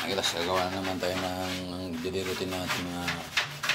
Nagilas, gagawa na naman tayo ng dilirutin natin mga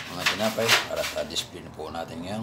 mga tinapay para sa display po natin ngayon.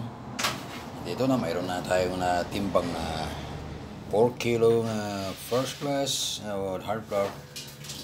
Dito na, mayroon na tayong na timbang na 4 kilo na first class uh, hard flour.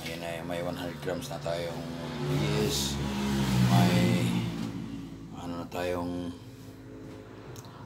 May, na- may 100 grams na tayong yeast. May ano na tayong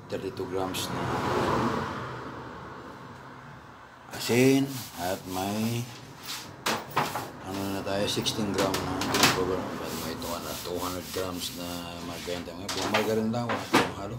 32 grams na asin at may ano na tayo 16 gram na. Sugar may 200, 200 grams na margarine tayo mga margarine lang wala tayong halo.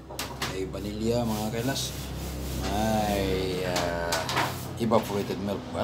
May vanilla mga kailas. May ah, evaporated milk. Ma-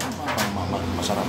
ma- ma- masarap.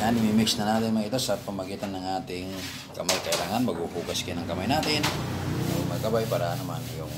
Yan imimix na natin mga ito sa pamagitan ng ating kamay. Kailangan maghuhugas kayo ng kamay natin. Magkabay para naman yung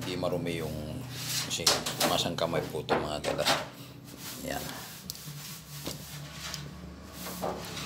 hindi marumi yung kasi masang kamay po ito mga kailas. Yan Thank you.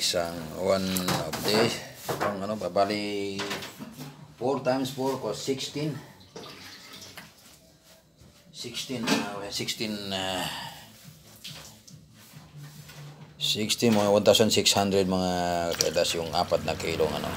Isang one of the, ang ano, babali 4 times 4 ko 16. 16, uh, 16, uh, 60, mga 1,600 mga kadas yung apat na kilong ano.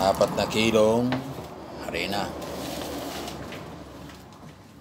Apat na kilong harina.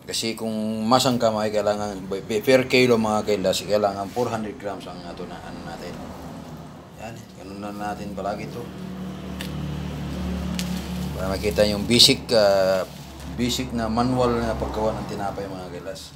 Kasi kung masang kamay, kailangan, per kilo mga kailas, kailangan 400 grams ang ato na ano natin. Yan, ganun na natin palagi to. Para makita yung basic, ah, basic na manual na paggawa ng tinapay mga kailas.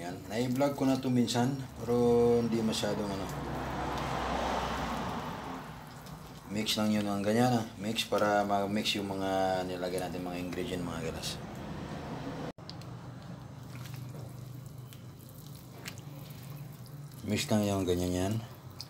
Yan, na-vlog ko na to minsan, pero hindi masyadong ano. Mix lang yun ng ganyan ah. Mix para ma-mix yung mga nilagay natin mga ingredient mga galas. Mix lang yung ganyan yan.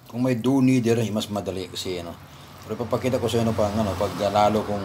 Kung may do eh, mas madali kasi ano. Pero papakita ko sa inyo pang ano, pag lalo kung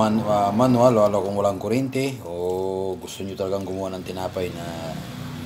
man, ah, manual, lalo kung walang kuryente o gusto nyo talagang gumawa ng tinapay na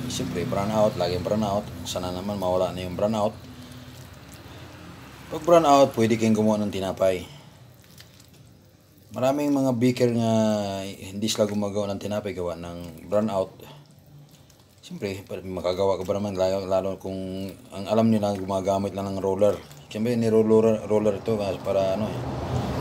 siyempre brown out, laging brown out. Sana naman mawala na yung brown out. Pag brown out, pwede kayong gumawa ng tinapay. Maraming mga baker nga hindi sila gumagawa ng tinapay, gawa ng brown out. Siyempre, makagawa ka pa naman, lalo, lalo kung ang alam nila gumagamit lang ng roller. Siyempre, ni roller, roller ito para ano eh,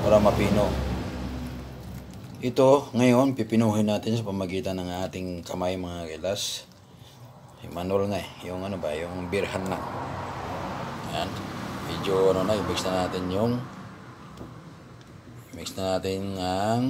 para mapino. Ito, ngayon, pipinuhin natin sa pamagitan ng ating kamay mga kilas. Yung manual na eh, yung ano ba, yung birhan na. Yan. Medyo ano na, i-mix na natin yung mix na natin ang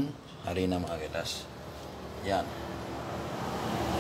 harina mga kilas. Yan.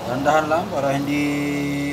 Dandahan lang para hindi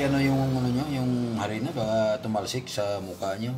ano yung ano nyo, yung harina ba tumalsik sa mukha nyo.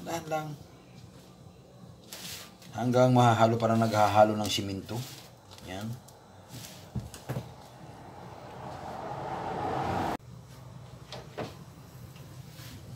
Dandahan lang. Hanggang mahahalo para naghahalo ng simento. Yan.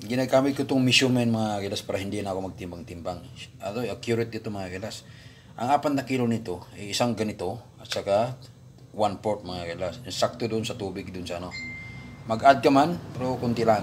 Ginagamit ko itong measurement mga kilas para hindi na ako magtimbang-timbang. Ano, accurate ito mga kilas. Ang apat na kilo nito, ay isang ganito, at saka one fourth mga kilas. Sakto doon sa tubig doon sa ano. Mag-add ka man, pero kunti lang.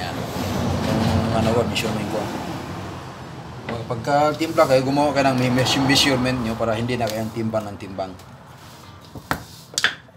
Yan. Yung ano measurement ko. Pag- Pagka timpla kayo, gumawa ka ng measurement nyo para hindi na kayang timbang ng timbang.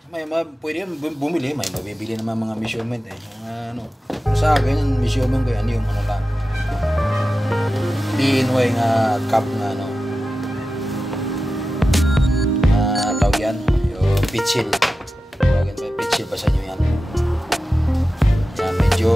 May ma, pwede bumili, may mabibili naman mga measurement eh. Mga ano, sa akin, yung measurement ko yan, yung ano lang. Pinoy nga cup nga ano. Ah, tawag yan, yung pitchil. Tawagin ba, pitchil ba sa inyo yan? Yan, medyo,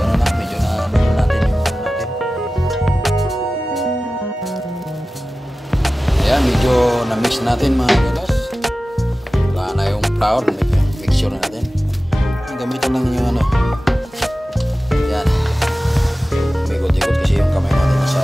ano na, medyo na, ano natin yung ano natin. Yan, medyo na-mix natin mga galas. Na flour, mixture na natin. Ang gamitan lang yung ano. Yan. Ikot-ikot kasi yung kamay natin nasa,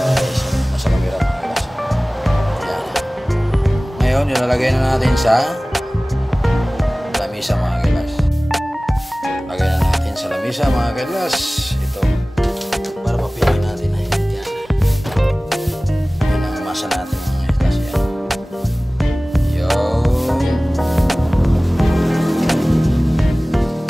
nasa camera mga galas. Yan. Ngayon, nilalagay na natin sa lamisa mga galas. Lagay isa mga kailas.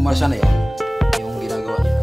Pag umalasa na yun, yung ginagawa nila.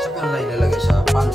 Sa kanila ilalagay sa pan.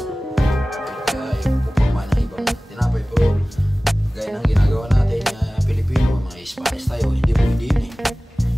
Kaya yung pupurma ng ibang tinapay. Pero gaya ng ginagawa natin na Pilipino, mga Spanish tayo, hindi pwede yun eh.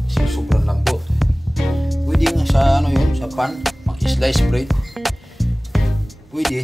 Kasi sobrang lambot. Pwede nga sa ano yun, sa pan, mag-slice bread. Pwede.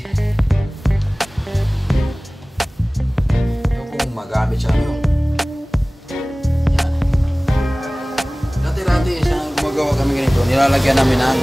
Nilalagyan namin ng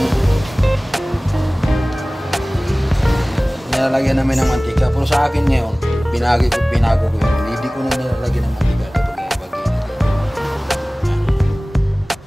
nilalagyan namin ng mantika. Pero sa akin ngayon, binagi ko, binago ko yun. Hindi ko na nilalagyan ng mantika kapag pag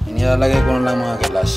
Nilalagay ko na lang mga kilas.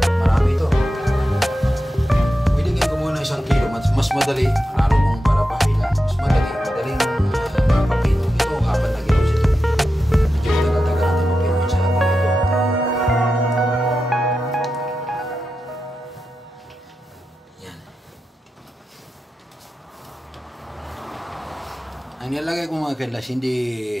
Ang nilalagay ko mga kilas, hindi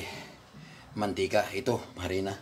mantika. Ito, harina.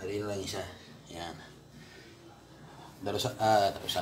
Harina lang isa. Yan. Darusan, ah, darusan.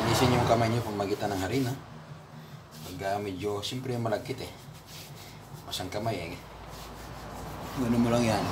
Inisin yung kamay niyo pamagitan ng harina. Pag ah, medyo, siyempre malagkit eh. Masang kamay eh. Ganun mo lang yan.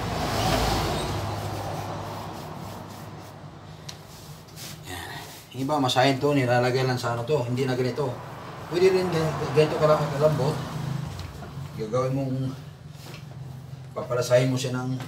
Yan. Yung iba, masahin to, nilalagay lang sa ano to, hindi na ganito. Pwede rin gan- ganito ka lang kalambot. Gagawin mong papalasahin mo siya ng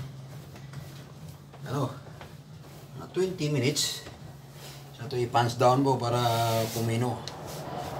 ano, mga 20 minutes. Sa ito i-pants down mo para pumino.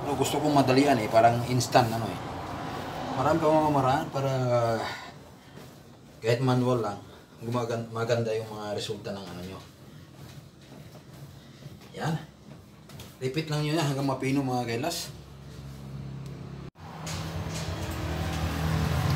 Pero gusto kong madalian eh, parang instant ano eh. Marami pa mga maraan para kahit manual lang, maganda yung mga resulta ng ano nyo. Yan. Repeat lang nyo yan hanggang mapino mga kailas.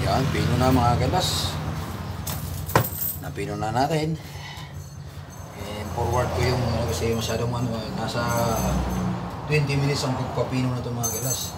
Yan, pino na mga kailas. Napino na natin. And forward ko yung kasi masyadong ano, eh, nasa 20 minutes ang pagpapino na ito mga kailas.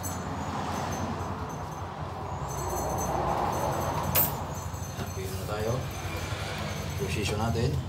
Yan, pino na tayo. Position natin.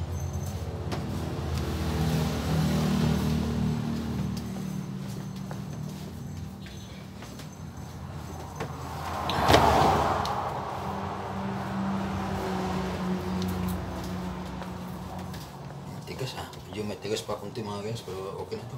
Mga guys, pero okay na to.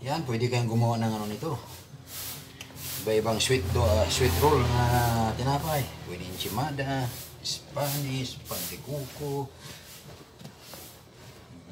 Yan, pwede kayong gumawa ng ano nito. Iba-ibang sweet ah, sweet roll na tinapay. Pwede enchimada, Spanish, pantikuko,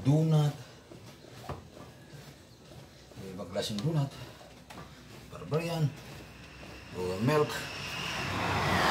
donut. Iba klaseng donut. Barbarian. O milk.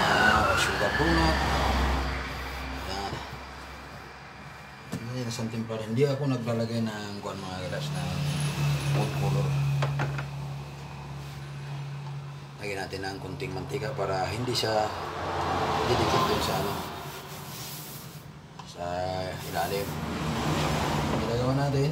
Ah, sugar donut. Something pa rin. Hindi ako naglalagay ng kuan mga gilas na food color. Lagyan natin ng kunting mantika para hindi siya didikit dun sa ano sa ilalim. Ginagawa natin.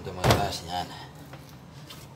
Ito mga gilas yan.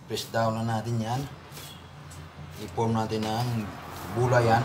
Press down na natin yan. I-form natin ng bula yan.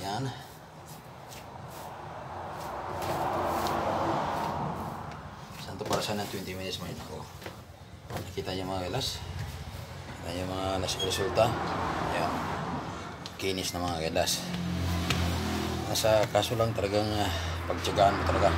Yan. Lampasan ng 20 minutes mo yun ako. Nakita niyo mga kilas? Nakita niyo mga nas- resulta? Yan. Kinis na mga kilas. Nasa kaso lang talagang uh, pagtsagaan mo talaga.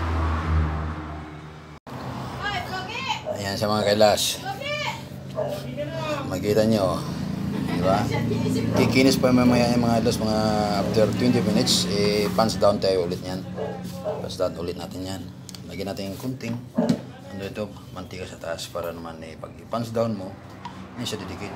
Ayan sa mga kilas. Makita nyo. Di ba? Kikinis pa mamaya yung mga kilas mga after 20 minutes. Eh, pants down tayo ulit yan. Pants down ulit natin yan. Lagyan natin yung kunting. Ito? Mantika sa taas para naman eh, pag i-pants down mo, hindi siya didikit.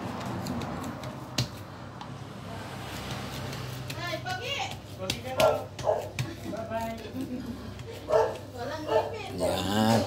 Yan.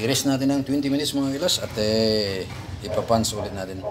I-rest natin ng 20 minutes mga kilas at eh, ipapans ulit natin.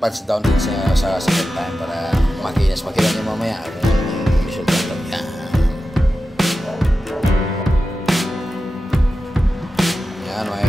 Pants down din sa, sa second time para makinis. Makita niyo mamaya kung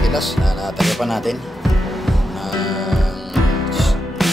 Kilas, na natagyapan natin ng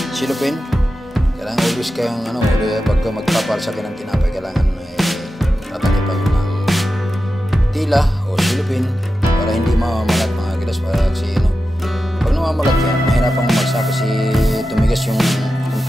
silupin. Kailangan always kayong ano, always pagka magpapalsa kayo ng tinapay, kailangan eh, tatagyapan nyo ng tila o silupin para hindi mamalat mga kilas para kasi ano pag namamalat yan mahirapang umagsa kasi tumigas yung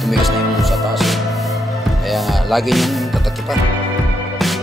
tumigas na yung sa taas eh. kaya nga lagi yung tatakipan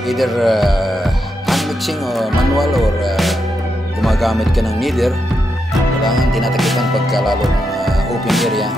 either uh, hand mixing o manual or uh, gumagamit ka ng kneader kailangan tinatakipan pagka lalong uh, open area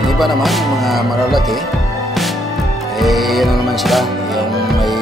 yung iba naman yung mga malalaki eh ano naman sila yung may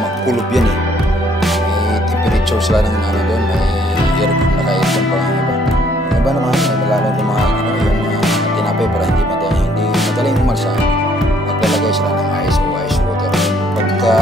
makulog yan eh may temperature sila ng ano doon, may aircon, naka-aircon pa ang iba. Ang iba naman, may lalo yung mga, ano, yung mga tinapay para hindi madaling, hindi madaling umalsa. Naglalagay sila ng ice o ice water. Pagka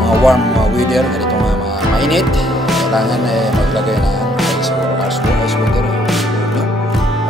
mga warm uh, weather, ganito mga, mga mainit, kailangan eh, maglagay ng ice or ice, ice water no?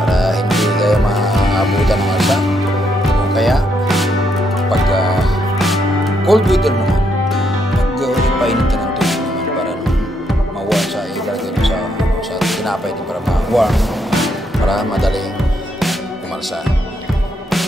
para hindi kayo maabutan ng alsa. O kaya, pagka cold weather naman, magpainit ka ng tubig naman para naman ma-warm sa ilalagay mo sa, sa tinapay din para ma-warm para madaling umalsa.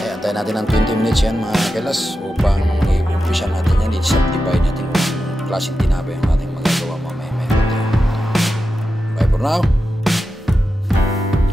Kaya antayin natin ng 20 minutes yan mga kelas upang i-umpisa natin yan. I-subdivide natin kung klaseng tinapay now.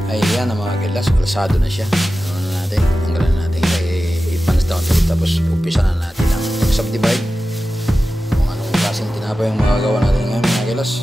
Ay yan ang mga kelas. Kalasado na siya. Ano na natin? Tanggalan na natin. Kaya i-pans down ulit tapos umpisa na natin ang subdivide kung anong klaseng tinapay yung magagawa natin ngayon mga kilas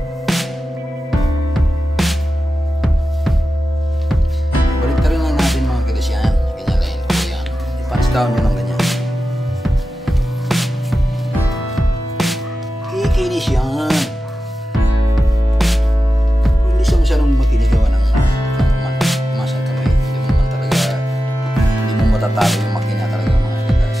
matatalo yung makina talaga mga kilas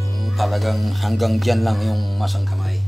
yung talagang hanggang dyan lang yung masang kamay.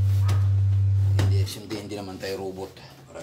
Hindi, hindi, hindi naman tayo robot para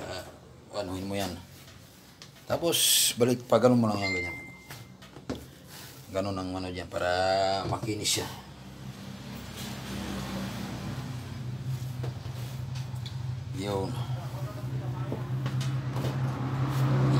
anuhin mo yan. Tapos balik pa ganun mo lang yung ganyan. Ganun ang ano dyan para makinis siya. Yun.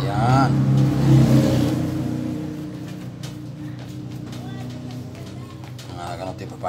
Yan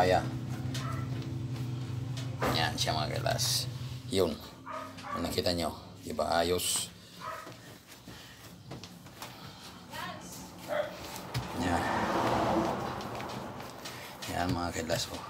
papaya yan siya mga galas yun. Kung nakita nyo di ba? Ayos. Yan. Yan mga galas oh.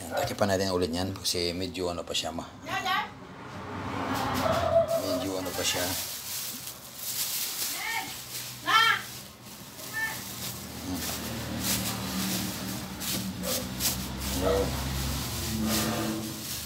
yan takipan natin ulit yan kasi medyo ano pa siya ma. Medyo ano pa siya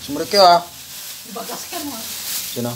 Sumunod kayo ah. Bagas ka mo. Sino?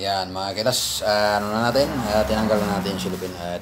Yan, mga kilas, ah, ano na natin, uh, tinanggal na natin yung silupin at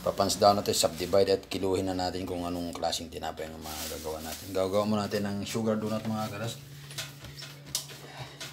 papans down natin, subdivide at kiluhin na natin kung anong klaseng tinapay ang mga gagawa natin. Gagawa mo natin ng sugar donut mga kilas.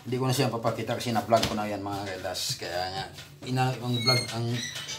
Hindi ko na siya papakita kasi na-vlog ko na yan mga kilas. Kaya nga, ina, ang vlog, ang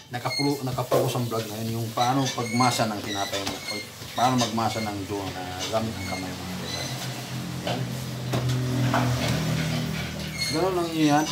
nakapulo, nakapokus ang vlog ngayon, yung paano pagmasa ng tinapay mo, pag, paano magmasa ng doon na gamit ang kamay mga kilas. Yan. Ganun lang yun yan.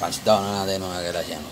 Punch down na natin mga kailas yan.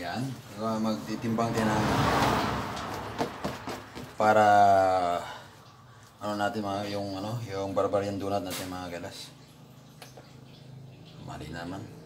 Yan. Uh, magtitimbang din ng para ano natin mga yung ano yung barbarian donut natin mga galas. Mali naman.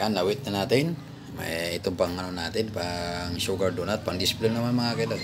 Yan, nawit na natin. May itong pang ano natin, pang sugar donut, pang display naman mga kailan.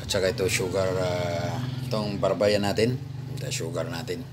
At saka ito sugar, ah, itong barbaya natin, ito sugar natin.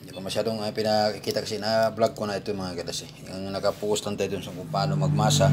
Hindi ko masyadong uh, pinakikita kasi na vlog ko na ito mga kailan. Eh. Yung nakapost lang tayo sa kung paano magmasa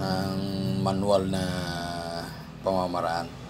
ng manual na pamamaraan.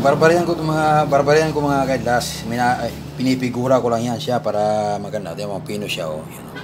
Ang barbarian ko mga barbarian ko mga kaidlas, mina, ay, pinipigura ko lang yan siya para maganda. Di mga pino siya oh. Yan, oh.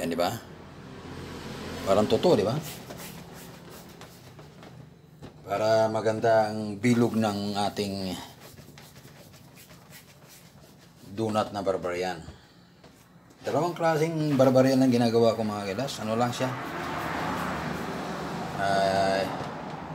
yan di ba? Parang totoo, di ba? Para maganda ang bilog ng ating donut na barbarian. Dalawang klaseng barbarian lang ginagawa ko mga kaidlas. Ano lang siya? Uh,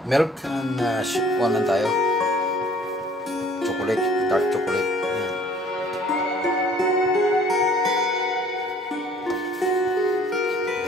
milk and uh, kuha lang tayo. Chocolate, dark chocolate. Ayan.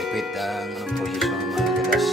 Repeat ang uh, process ng mga galas.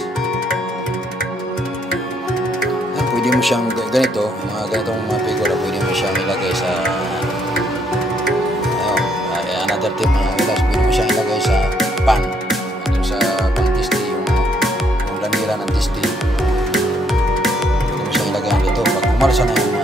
Ayan, pwede mo siyang ga- ganito, mga ganitong mga figura, pwede mo siyang ilagay sa ayun, ay, another tip mga galas, pwede mo siyang ilagay sa pan. Yung sa pang tisti, yung, yung lamira ng tisti. Dito. Pag umarsa na yung mga galas, eh,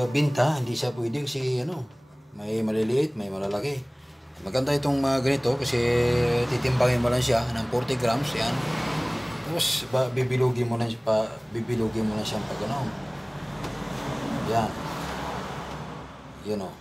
uh, binta, hindi siya pwede kasi ano, may maliliit, may malalaki. Maganda itong mga ganito kasi titimbangin mo lang siya ng 40 grams, yan. Tapos ba, bibilugin mo lang pa, bibilugin mo lang siya pag ano. Yan. Yan oh.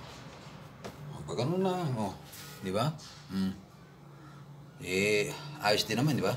Pag ano na, oh, di ba? Mm. Eh, ayos din naman, di ba?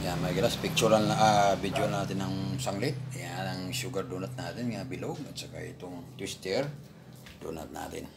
Yan, may glass picturean na ah, video natin ng sanglit. Yan ang sugar donut natin, nga bilog at saka itong twister donut natin.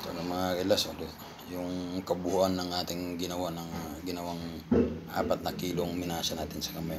Ito na mga gilas, oh, yung kabuuan ng ating ginawa ng ginawang apat na kilong minasa natin sa kamay.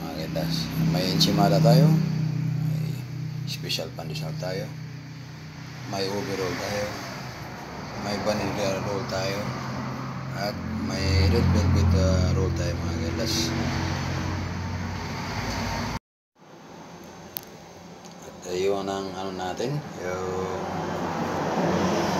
Mga gilas, may enchimada tayo, may special pandesal tayo, may overall tayo, may vanilla roll tayo, at may red velvet uh, roll tayo mga gilas. At Tayo ng ano natin, yung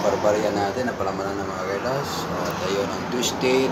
barbarya natin na palamanan ng mga kailas. At tayo ng twisted.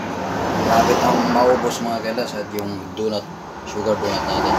Malapit ang maubos mga kailas at yung donut, sugar donut natin.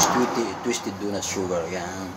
Twisted, twisted donut sugar. Yan.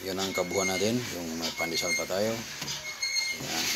Yun ang kabuuan natin. Yung may pandesal pa tayo. Yan.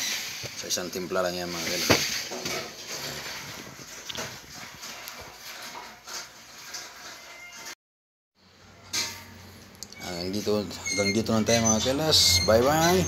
Sa isang timpla lang yan mga kailas. Hanggang dito, hanggang dito lang tayo mga kailas. Bye-bye.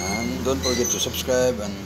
And don't forget to subscribe and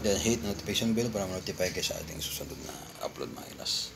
then hit notification bell para ma-notify kayo sa ating susunod na upload mga kailas.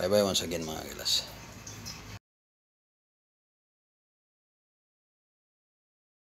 Bye-bye once again mga kailas.